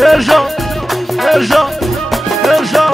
ارجع ارجع ارجع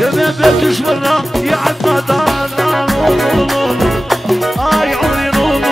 يا من بدك شمرنا يا عد ما دارنا اي عمري نون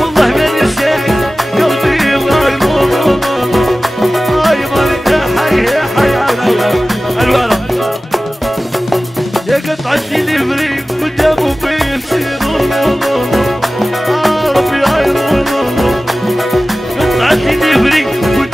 والله من يسيح قلبي الله ينون اي مريت حي حي على الورق يا قطعة لي بريم قدام وبين سير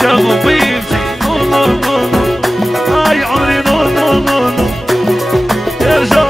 جابوا بيمشي هاي عمري نو نو نو نو ارجع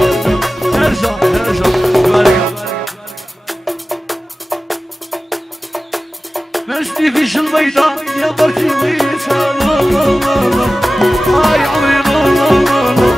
ارجع ارجع برجع مشتي فيش البيضة يا برتي ميسا هاي عمري نو نو نو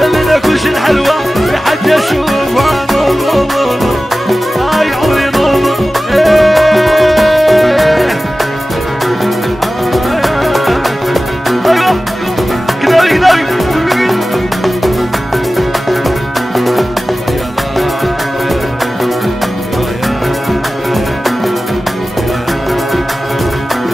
يا من اكلش الحلوة بحد يشوف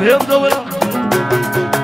مهيب دولة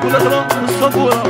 ونغلق الصبورة.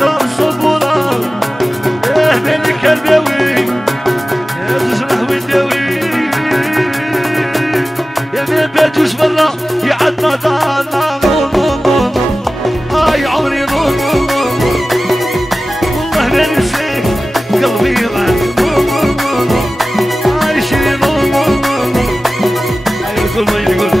这么一个人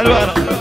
الورق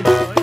boy.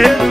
yeah.